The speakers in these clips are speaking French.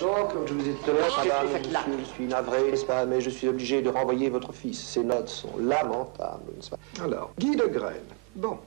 Donc, je vous ai dit tout à je suis navré, n'est-ce pas, mais je suis obligé de renvoyer votre fils. Ses notes sont lamentables, n'est-ce pas Alors, Guy de Graine. Bon.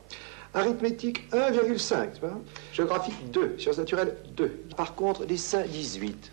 Arithmétique 1,5, n'est-ce pas Géographique 2. Sciences naturelles 2. Par contre, dessin 18.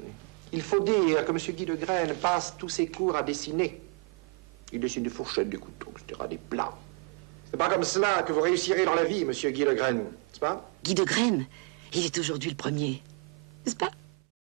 Il faut dire que M. Guy de Graine passe tous ses cours à dessiner. Il dessine des fourchettes, des couteaux, etc., des plats. C'est pas comme cela que vous réussirez dans la vie, monsieur Guy de Graine, n'est-ce pas Guy de Graine, il est aujourd'hui le premier. N'est-ce pas